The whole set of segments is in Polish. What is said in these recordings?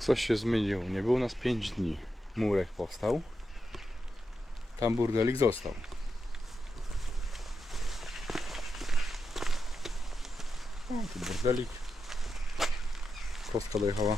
Coś się zmieniło. Nie było nas 5 dni. Murek powstał. Tam burdelik został. O, tu burdelik. Kostka dojechała.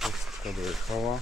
Kostka dojechała.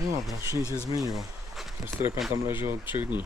No dobra, nic się zmieniło. Ten tam leży od 3 dni.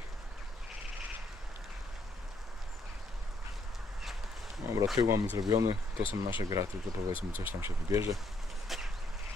Dobra, tył mamy zrobiony. To są nasze graty, to powiedzmy coś tam się wybierze.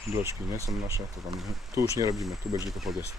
Bloczki nie są nasze, to tam... Tu już nie robimy, tu będzie tylko podjazd.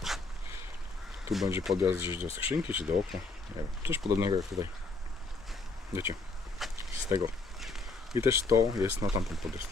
Tu będzie podjazd gdzieś do skrzynki czy do okna. Nie wiem, coś podobnego jak tutaj. Wiecie, z tego. I też to jest na tamten podjazd.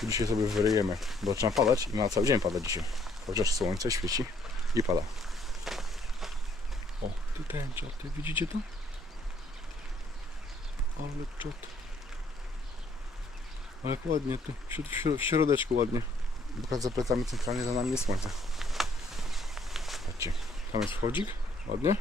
Tu dzisiaj sobie wyryjemy, bo trzeba padać i ma cały dzień padać dzisiaj. Chociaż słońce świeci i pada. O, tu tęcza, ty widzicie to? Ale czot. Ale ładnie tu, w, środ- w, środ- w środeczku ładnie. Bo za plecami centralnie za nami jest słońce. Patrzcie, tam jest wchodzik, ładnie.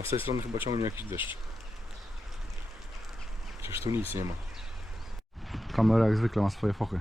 A z tej strony chyba ciągnie jakiś deszcz. Przecież tu nic nie ma. Kamera jak zwykle ma swoje fochy.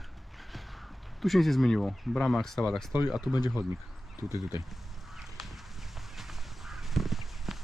Tu się nic nie zmieniło. Brama jak stała tak stoi, a tu będzie chodnik. Tutaj, tutaj.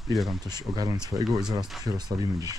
Ile tam coś ogarnąć swojego i zaraz tu się rozstawimy gdzieś.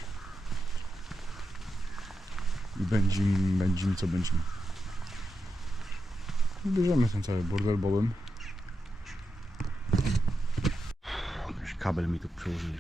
I będziem, będziem co będziem. Bierzemy ten cały burdel bołem. Jakiś kabel mi tu przełożyli.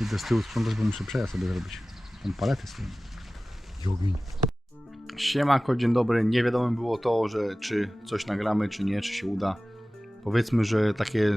Idę z tyłu sprzątać, bo muszę przejazd sobie zrobić. Tam palety stoją. Jogień. Siemanko, dzień dobry. Nie wiadomo było to, że czy coś nagramy, czy nie, czy się uda. Powiedzmy, że takie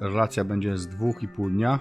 relacja będzie z dwóch i pół dnia.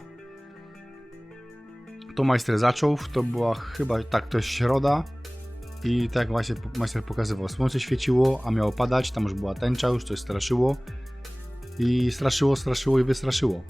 To majster zaczął, to była chyba, tak, to jest środa. I tak właśnie majster pokazywał, słońce świeciło, a miało padać, tam już była tęcza, już coś straszyło. I straszyło, straszyło i wystraszyło.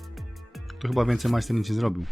To chyba więcej majster nic nie zrobił.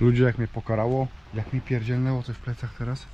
Ludzie, jak mnie pokarało, jak mi pierdzielnęło coś w plecach teraz.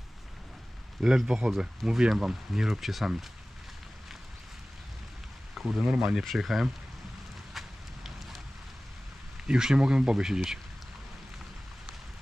Ledwo chodzę. Mówiłem wam, nie róbcie sami. Kurde, normalnie przyjechałem. I już nie mogę w bobie siedzieć.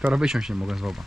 Teraz wysiąść nie mogę z boba.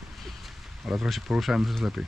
Ale trochę się poruszałem, już jest lepiej.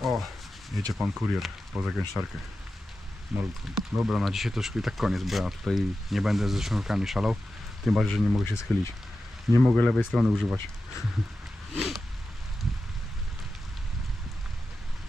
O, jedzie pan kurier po zagęszczarkę. Malutką. Dobra, na dzisiaj to już i tak koniec, bo ja tutaj nie będę ze sznurkami szalał. Tym bardziej, że nie mogę się schylić. Nie mogę lewej strony używać.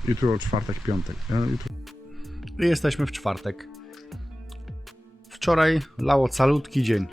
Jutro czwartek, piątek. Jutro... Jesteśmy w czwartek. Wczoraj lało calutki dzień.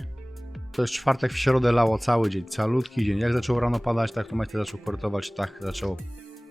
To jest czwartek, w środę lało cały dzień, calutki dzień. Jak zaczęło rano padać, tak to majster zaczął kortować, tak zaczęło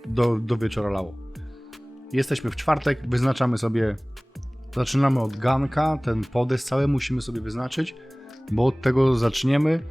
do, do wieczora lało. Jesteśmy w czwartek, wyznaczamy sobie, zaczynamy od ganka, ten podest cały musimy sobie wyznaczyć, bo od tego zaczniemy.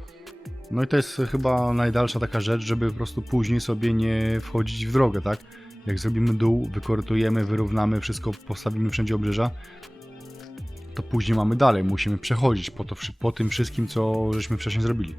No i to jest chyba najdalsza taka rzecz, żeby po prostu później sobie nie wchodzić w drogę, tak? Jak zrobimy dół, wykortujemy, wyrównamy, wszystko postawimy wszędzie obrzeża, to później mamy dalej, musimy przechodzić po, to, po tym wszystkim, co żeśmy wcześniej zrobili.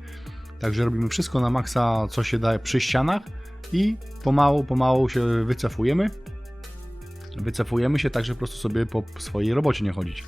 Także robimy wszystko na maksa, co się daje przy ścianach i pomału, pomału się wycofujemy. Wycofujemy się tak, żeby po prostu sobie po swojej robocie nie chodzić.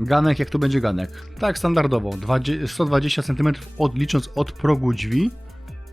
Ganek, jak to będzie ganek? Tak, standardowo, 20 120 cm odlicząc od progu drzwi.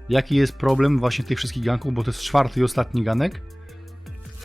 Jaki jest problem właśnie tych wszystkich ganków, bo to jest czwarty i ostatni ganek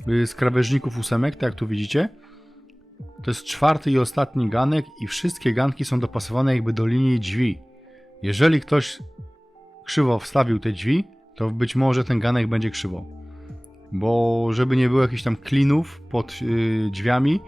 y, z krawężników ósemek, tak jak tu widzicie. To jest czwarty i ostatni ganek i wszystkie ganki są dopasowane jakby do linii drzwi. Jeżeli ktoś krzywo wstawił te drzwi, to być może ten ganek będzie krzywo. Bo żeby nie było jakichś tam klinów pod yy, drzwiami,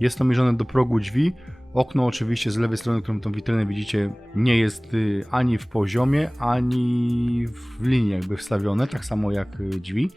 jest to mierzone do progu drzwi. Okno oczywiście z lewej strony, którą tą witrynę widzicie, nie jest y, ani w poziomie, ani w linii jakby wstawione, tak samo jak y, drzwi.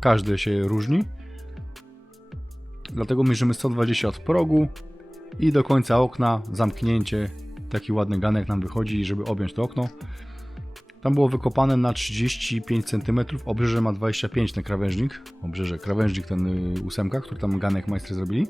Każde się różni. Dlatego mierzymy 120 od progu i do końca okna zamknięcie. Taki ładny ganek nam wychodzi, żeby objąć to okno. Tam było wykopane na 35 cm, obrzeże ma 25 ten krawężnik. Obrzeże, krawężnik ten y, ósemka, który tam ganek majstry zrobili.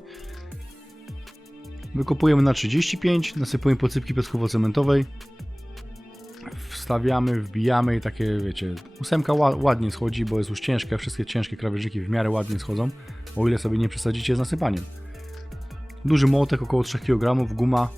Wykopujemy na 35, nasypujemy posypki piaskowo-cementowej. Wstawiamy, wbijamy i takie, wiecie, ósemka ła- ładnie schodzi, bo jest już ciężka, wszystkie ciężkie krawężniki w miarę ładnie schodzą, o ile sobie nie przesadzicie z nasypaniem. Duży młotek około 3 kg, guma.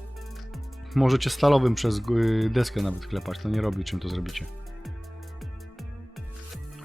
Możecie stalowym przez y, deskę nawet klepać, to nie robi czym to zrobicie.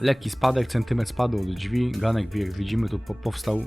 Lekki spadek, centymetr spadu od drzwi. Ganek, jak widzimy, tu po, powstał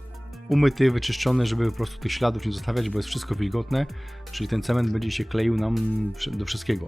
umyty, wyczyszczony, żeby po prostu tych śladów nie zostawiać, bo jest wszystko wilgotne, czyli ten cement będzie się kleił nam do wszystkiego.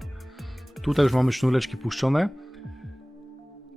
Tutaj już mamy sznureczki puszczone.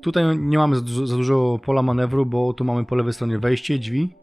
Tutaj nie mamy za dużo, pola manewru, bo tu mamy po lewej stronie wejście, drzwi,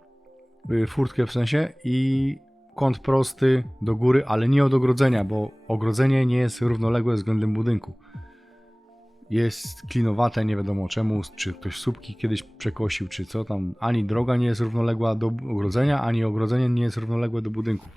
y, furtkę w sensie i kąt prosty do góry, ale nie od ogrodzenia, bo ogrodzenie nie jest równoległe względem budynku. Jest klinowate, nie wiadomo czemu, czy ktoś słupki kiedyś przekosił, czy co tam. Ani droga nie jest równoległa do ogrodzenia, ani ogrodzenie nie jest równoległe do budynku.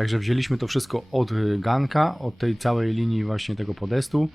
Także wzięliśmy to wszystko od y, ganka, od tej całej linii właśnie tego podestu,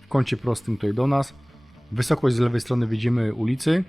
w kącie prostym tutaj do nas. Wysokość z lewej strony widzimy ulicy,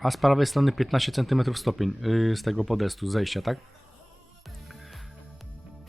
a z prawej strony 15 cm stopień yy, z tego podestu, zejścia, tak?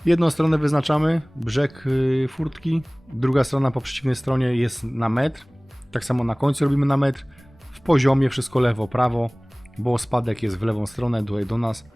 Jedną stronę wyznaczamy, brzeg yy, furtki, druga strona po przeciwnej stronie jest na metr, tak samo na końcu robimy na metr, w poziomie wszystko lewo, prawo, bo spadek jest w lewą stronę, tutaj do nas.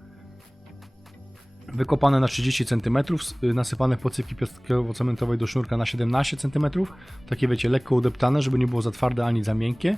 Wykopane na 30 cm, y, nasypane pocyki piaskowo-cementowej do sznurka na 17 cm, takie wiecie, lekko udeptane, żeby nie było za twarde ani za miękkie.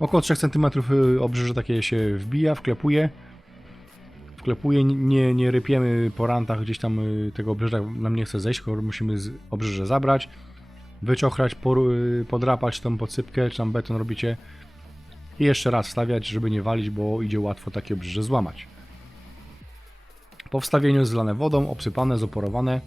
Około 3 cm y, obrzeże takie się wbija, wklepuje. Wklepuje, nie, nie rypiemy po rantach gdzieś tam y, tego obrzeża, nam nie chce zejść, musimy obrzeże zabrać, wyciochrać, podrapać tą podsypkę, czy tam beton robicie i jeszcze raz wstawiać, żeby nie walić, bo idzie łatwo takie obrzeże złamać. Po wstawieniu jest zlane wodą, obsypane, zoporowane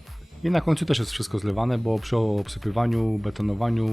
i na końcu też jest wszystko zlewane, bo przy obsypywaniu, betonowaniu,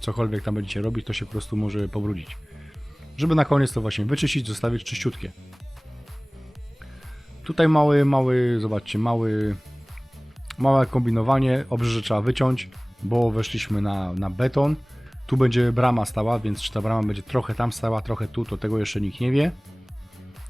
cokolwiek tam będziecie robić, to się po prostu może pobrudzić. Żeby na koniec to właśnie wyczyścić, zostawić czyściutkie. Tutaj mały, mały, zobaczcie, mały, małe kombinowanie, obrzeże trzeba wyciąć, bo weszliśmy na, na beton. Tu będzie brama stała, więc czy ta brama będzie trochę tam stała, trochę tu, to tego jeszcze nikt nie wie.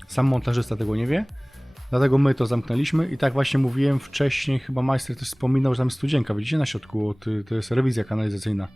Sam montażysta tego nie wie. Dlatego my to zamknęliśmy i tak właśnie mówiłem wcześniej, chyba majster też wspominał, że tam jest studzienka, widzicie na środku, od, to jest rewizja kanalizacyjna,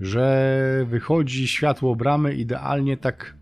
że wychodzi światło bramy idealnie tak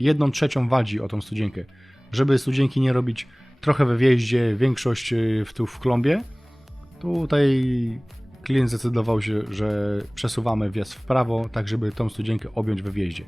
jedną trzecią wadzi o tą studzienkę, żeby studzienki nie robić trochę we wjeździe, większość y, w tu w klombie. Tutaj klient zdecydował się, że przesuwamy wjazd w prawo, tak żeby tą studzienkę objąć we wjeździe.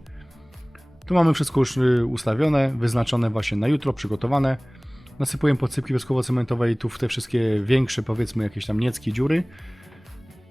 Tu mamy wszystko już y, ustawione, wyznaczone właśnie na jutro, przygotowane. Nasypuję podsypki woskowo-cementowej tu w te wszystkie większe, powiedzmy jakieś tam nieckie dziury.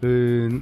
Yy,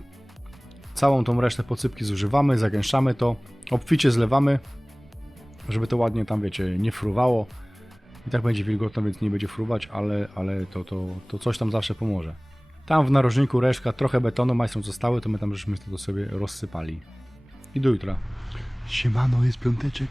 całą tą resztę podsypki zużywamy, zagęszczamy to, obficie zlewamy, żeby to ładnie tam, wiecie, nie fruwało. I tak będzie wilgotno, więc nie będzie fruwać, ale, ale to, to, to coś tam zawsze pomoże. Tam w narożniku resztka, trochę betonu, majstrom zostały, to my tam żeśmy to sobie rozsypali. I do jutra. Siemano, jest piąteczek.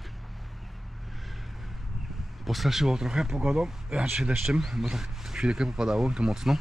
Postraszyło trochę pogodą, znaczy deszczem, bo tak chwilkę popadało, to mocno.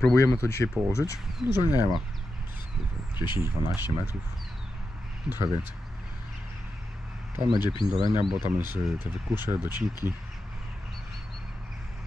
Próbujemy to dzisiaj położyć. Dużo nie ma. 10-12 metrów. Trochę więcej. Tam będzie pindolenia, bo tam jest y, te wykusze, docinki.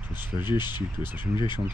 Tu jest 40, tu jest 80.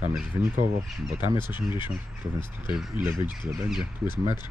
Tam jest wynikowo, bo tam jest 80. To więc tutaj ile wyjdzie, tyle będzie. Tu jest metr.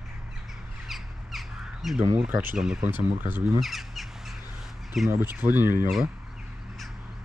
I do murka, czy tam do końca murka zrobimy. Tu miało być odwodnienie liniowe.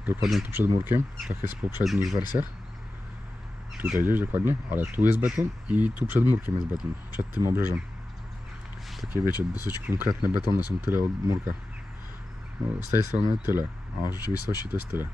Dokładnie tu przed murkiem. Tak jest w poprzednich wersjach. Tutaj gdzieś dokładnie, ale tu jest beton i tu przed murkiem jest beton. Przed tym obrzeżem. Takie wiecie, dosyć konkretne betony są tyle od murka. No, z tej strony tyle, a w rzeczywistości to jest tyle.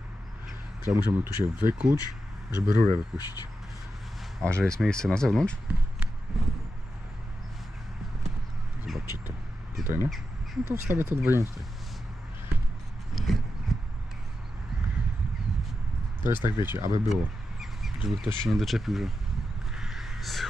Teraz musimy tu się wykuć, żeby rurę wypuścić. A że jest miejsce na zewnątrz, Zobaczcie to. Tutaj, nie? No to wstawię to odwodnienie tutaj. To jest tak, wiecie, aby było. Żeby ktoś się nie doczepił, że z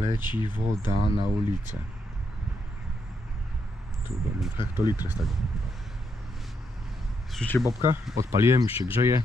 leci woda na ulicę. Tu będą hektolitry z tego. Słyszycie Bobka? Odpaliłem, już się grzeje.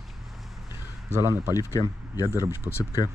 Zalane paliwkiem. Jadę robić podsypkę.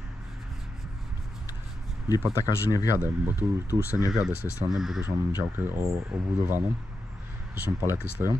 Lipa taka, że nie wjadę, bo tu, tu już sobie nie wjadę z tej strony, bo tu już mam działkę obudowaną. Zresztą palety stoją.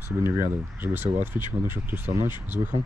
Sobie nie wjadę. Żeby sobie ułatwić, będę musiał tu stanąć z łychą.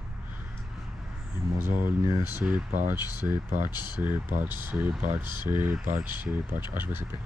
I mozolnie sypać, sypać, sypać, sypać, sypać, sypać, aż wysypię.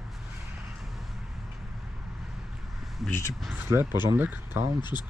Widzicie w tle porządek? Tam wszystko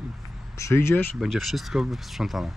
Przyjdziesz, będzie wszystko wysprzątane.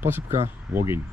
Posypka, łogień.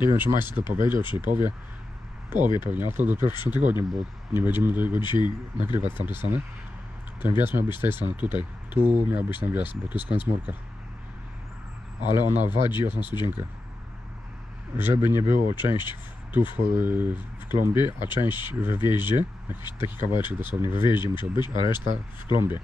Nie wiem, czy majster to powiedział, czy powie. Powie pewnie, a to dopiero w przyszłym tygodniu, bo nie będziemy tego dzisiaj nagrywać z tamtej strony. Ten wjazd miał być z tej strony, tutaj. Tu miał być ten wjazd, bo tu jest koniec murka. Ale ona wadzi o tą studzienkę. Żeby nie było część tu w, w klombie, a część we wjeździe, jakiś taki kawałeczek dosłownie we wjeździe musiał być, a reszta w klombie.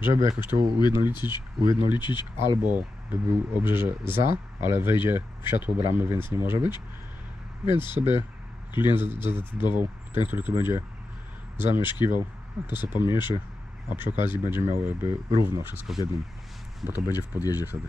Żeby jakoś to ujednolicić, ujednolicić albo by był obrzeże za, ale wejdzie w światło bramy, więc nie może być. Więc sobie klient zadecydował, ten, który tu będzie zamieszkiwał, to sobie pomniejszy, a przy okazji będzie miał jakby równo wszystko w jednym, bo to będzie w podjeździe wtedy.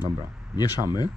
Dobra, mieszamy,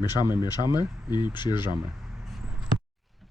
mieszamy, mieszamy i przyjeżdżamy.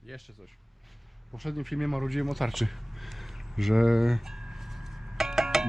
Jeszcze coś. W poprzednim filmie marudziłem o tarczy, że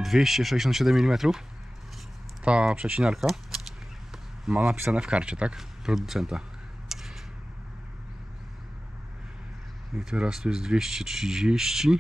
267 mm ta przecinarka ma napisane w karcie, tak? Producenta. I teraz tu jest 230,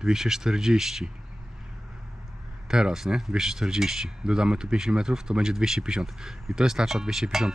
240. Teraz, nie? 240. Dodamy tu 5 mm, to będzie 250. I to jest tarcza 250.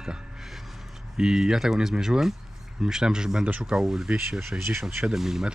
I ja tego nie zmierzyłem. Myślałem, że będę szukał 267 mm,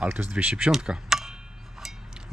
ale to jest 250.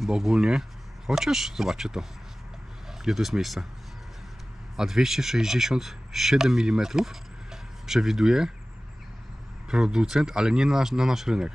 Bo ogólnie, chociaż zobaczcie to, gdzie to jest miejsce. A 267 mm przewiduje producent, ale nie na, na nasz rynek.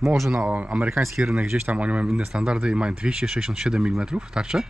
Może na amerykański rynek gdzieś tam oni mają inne standardy i mają 267 mm tarcze.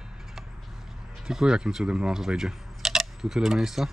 Tylko jakim cudem to na to wejdzie? Tu tyle miejsca.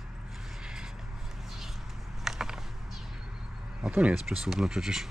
A to nie jest przesuwne przecież.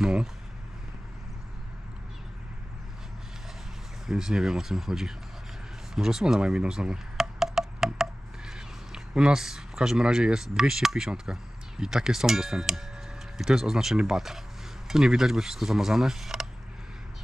No. Więc nie wiem o mi chodzi. Może słonę mają inną znowu. U nas w każdym razie jest 250 i takie są dostępne. I to jest oznaczenie BAT. Tu nie widać, bo jest wszystko zamazane.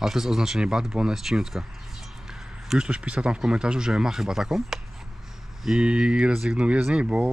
Ale to jest oznaczenie BAT, bo ona jest cieniutka. Już ktoś pisał tam w komentarzu, że ma chyba taką. I rezygnuje z niej, bo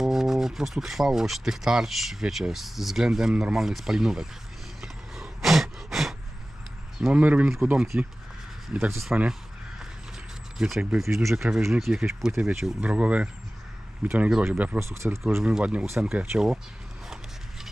po prostu trwałość tych tarcz, wiecie, względem normalnych spalinówek. No my robimy tylko domki i tak zostanie. Wiecie, jakby jakieś duże krawężniki, jakieś płyty, wiecie, drogowe, mi to nie grozi, bo ja po prostu chcę tylko, żeby mi ładnie ósemkę cięło,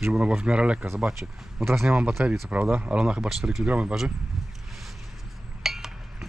żeby ona była w miarę lekka, zobaczcie. No teraz nie mam baterii, co prawda, ale ona chyba 4 kg waży.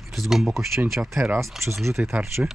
I to jest głębokość cięcia teraz, przy zużytej tarczy,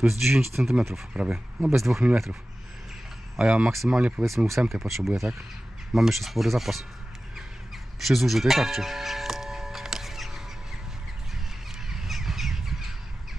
to jest 10 cm prawie, no bez 2 mm. A ja maksymalnie powiedzmy ósemkę potrzebuję, tak? Mam jeszcze spory zapas przy zużytej tarczy.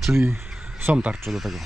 Czyli są tarcze do tego.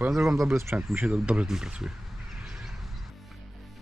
Swoją drogą dobry sprzęt, mi się do, dobrze z nim pracuje.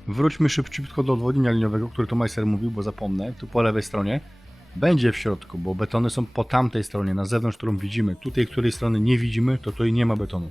Wróćmy szybciutko do odwodnienia liniowego, który to majster mówił, bo zapomnę. Tu po lewej stronie będzie w środku, bo betony są po tamtej stronie, na zewnątrz, którą widzimy. Tutaj, której strony nie widzimy, to tutaj nie ma betonu.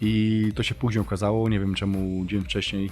I to się później okazało, nie wiem czemu dzień wcześniej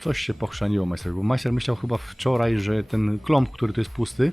coś się pochrzaniło majster, bo majster myślał chyba wczoraj, że ten klomp, który tu jest pusty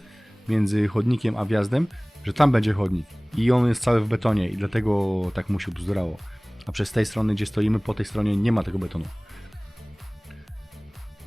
między chodnikiem a wjazdem, że tam będzie chodnik i on jest cały w betonie i dlatego tak mu się bzdurało. A przez tej strony, gdzie stoimy, po tej stronie nie ma tego betonu.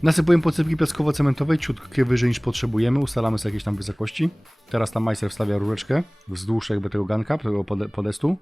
Nasypujemy podsypki piaskowo-cementowej ciutkie wyżej niż potrzebujemy, ustalamy sobie jakieś tam wysokości. Teraz tam majster wstawia rureczkę wzdłuż jakby tego ganka, tego pode- podestu.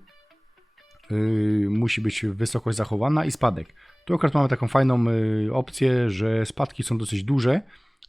Yy, musi być wysokość zachowana i spadek. Tu akurat mamy taką fajną yy, opcję, że spadki są dosyć duże,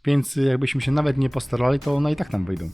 więc jakbyśmy się nawet nie postarali, to one i tak nam wyjdą.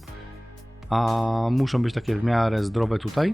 A muszą być takie w miarę zdrowe tutaj,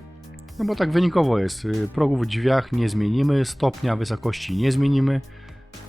no bo tak wynikowo jest. Yy, Progów w drzwiach nie zmienimy, stopnia wysokości nie zmienimy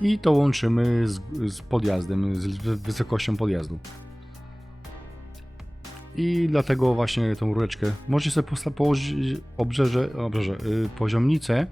i to łączymy z, z podjazdem, z wysokością podjazdu. I dlatego właśnie tą rureczkę możecie sobie położyć obrzeże, obrzeże yy, poziomnicę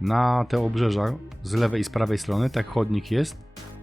na te obrzeża z lewej i z prawej strony, tak chodnik jest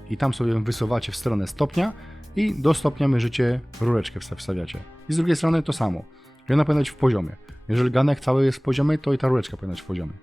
i tam sobie wysuwacie w stronę stopnia i do stopnia mierzycie rureczkę wsta- wstawiacie. I z drugiej strony to samo. Ona powinna być w poziomie. Jeżeli ganek cały jest w poziomie, to i ta rureczka powinna być w poziomie.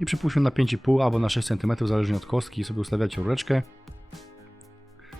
I przypuśćmy na 5,5 albo na 6 cm, zależnie od kostki, sobie ustawiacie rureczkę.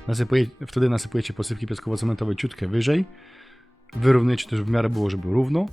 Nasypuje, wtedy nasypujecie posypki piaskowo-cementowej ciutkę wyżej. Wyrównujecie też w miarę było, żeby równo.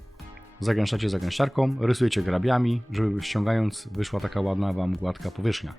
Zagęszczacie zagęszczarką, rysujecie grabiami, żeby ściągając wyszła taka ładna wam gładka powierzchnia.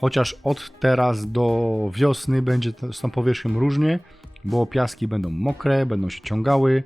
Chociaż od teraz do wiosny będzie z tą powierzchnią różnie, bo piaski będą mokre, będą się ciągały.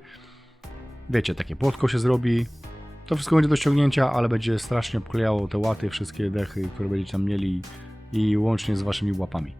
Wiecie, takie płotko się zrobi. To wszystko będzie do ściągnięcia, ale będzie strasznie obklejało te łaty, wszystkie dechy, które będziecie tam mieli i łącznie z waszymi łapami.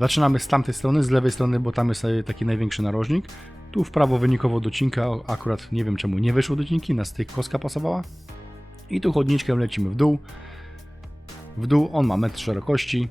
Zaczynamy z tamtej strony, z lewej strony, bo tam jest taki największy narożnik. Tu w prawo wynikowo docinka, akurat nie wiem czemu nie wyszło docinki, na styk koska pasowała. I tu chodniczkiem lecimy w dół. W dół on ma metr szerokości.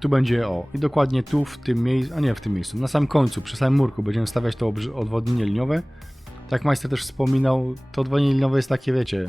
Tu będzie, o, i dokładnie tu w tym miejscu, a nie w tym miejscu, na samym końcu, przy samym murku będziemy stawiać to odwodnienie liniowe. Tak majster też wspominał, to odwodnienie liniowe jest takie, wiecie,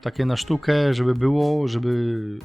takie na sztukę, żeby było, żeby...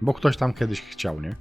Bo ktoś tam kiedyś chciał, nie?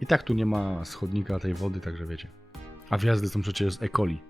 I tak tu nie ma schodnika tej wody, także wiecie. A wjazdy są przecież z E. coli.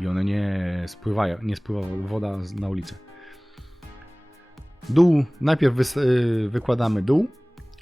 I one nie spływają, nie spływa woda na ulicę. Dół, najpierw wys, y, wykładamy dół,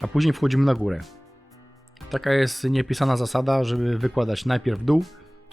a później wchodzimy na górę. Taka jest niepisana zasada, żeby wykładać najpierw dół,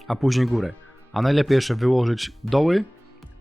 a później górę. A najlepiej jeszcze wyłożyć doły,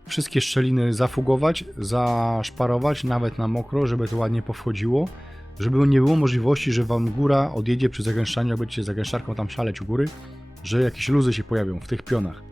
wszystkie szczeliny zafugować, zaszparować, nawet na mokro, żeby to ładnie powchodziło, żeby nie było możliwości, że wam góra odjedzie przy zagęszczaniu, jak będziecie zagęszczarką tam szaleć u góry, że jakieś luzy się pojawią w tych pionach.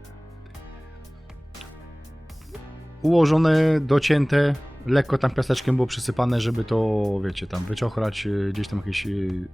Ułożone, docięte, lekko tam piaseczkiem było przysypane, żeby to, wiecie, tam wyciochrać, y, gdzieś tam jakieś y,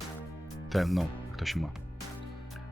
ten, no, się ma.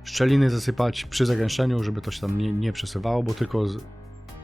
Szczeliny zasypać przy zagęszczeniu, żeby to się tam nie, nie przesuwało, bo tylko z...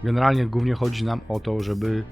generalnie głównie chodzi nam o to, żeby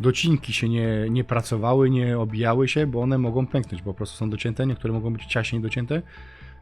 docinki się nie, nie pracowały, nie obijały się, bo one mogą pęknąć, bo po prostu są docięte, niektóre mogą być ciaśniej docięte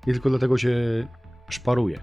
i tylko dlatego się szparuje.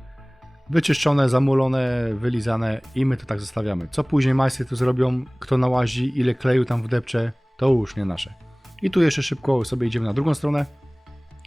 Wyczyszczone, zamulone, wylizane i my to tak zostawiamy. Co później majstry tu zrobią, kto nałazi, ile kleju tam wdepcze, to już nie nasze. I tu jeszcze szybko sobie idziemy na drugą stronę.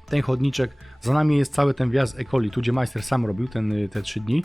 Ten chodniczek, za nami jest cały ten wjazd Ekoli, tu gdzie majster sam robił ten, te 3 dni.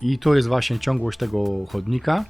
I tu jest właśnie ciągłość tego chodnika.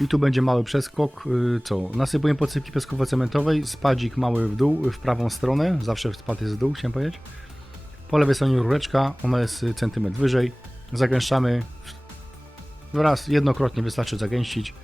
I tu będzie mały przeskok. y, Co? Nasypujemy podsypki piaskowo-cementowej, spadzik mały w dół, w prawą stronę. Zawsze spad jest w dół, chciałem powiedzieć. Po lewej stronie rureczka, ona jest centymetr wyżej. Zagęszczamy. Raz, jednokrotnie wystarczy zagęścić.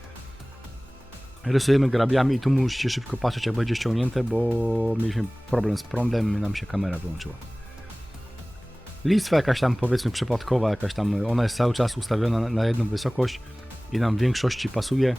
Rysujemy grabiami i tu musicie szybko patrzeć jak będzie ściągnięte, bo mieliśmy problem z prądem nam się kamera wyłączyła. Listwa jakaś tam powiedzmy przypadkowa, jakaś tam, ona jest cały czas ustawiona na- na jedną wysokość i nam w większości pasuje.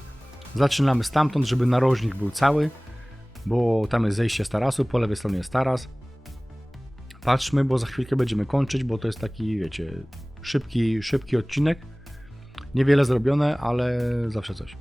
Zaczynamy stamtąd, żeby narożnik był cały, bo tam jest zejście z tarasu, po lewej stronie jest taras. Patrzmy, bo za chwilkę będziemy kończyć, bo to jest taki, wiecie, szybki, szybki odcinek. Niewiele zrobione, ale zawsze coś.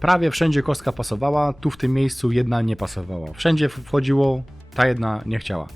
Prawie wszędzie kostka pasowała, tu w tym miejscu jedna nie pasowała. Wszędzie wchodziło, ta jedna nie chciała.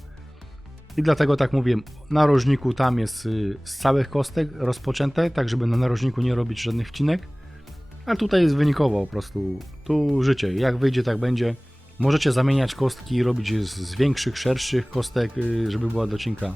I dlatego tak mówiłem, na narożniku tam jest y, z całych kostek rozpoczęte, tak żeby na narożniku nie robić żadnych wcinek. A tutaj jest wynikowo po prostu. Tu życie, jak wyjdzie, tak będzie. Możecie zamieniać kostki i robić z, z większych, szerszych kostek, y, żeby była docinka.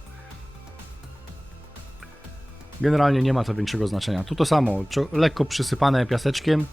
Generalnie nie ma to większego znaczenia. Tu to samo, lekko przysypane piaseczkiem.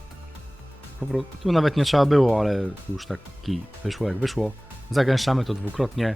Tu nawet nie trzeba było, ale już taki wyszło jak wyszło. Zagęszczamy to dwukrotnie.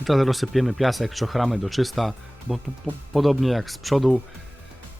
I teraz rozsypiemy piasek, czochramy do czysta, bo po, po, podobnie jak z przodu.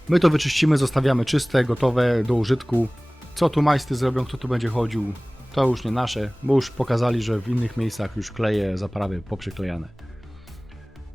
My to wyczyścimy, zostawiamy czyste, gotowe do użytku. Co tu majstry zrobią, kto tu będzie chodził, to już nie nasze, bo już pokazali, że w innych miejscach już kleje, zaprawy poprzyklejane.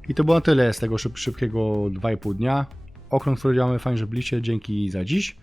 I to było na tyle z tego szyb, szybkiego 2,5 dnia. Okrąg, który działamy fajnie, że bliście, dzięki za dziś.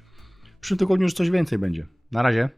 W przyszłym tygodniu już coś więcej będzie. Na razie.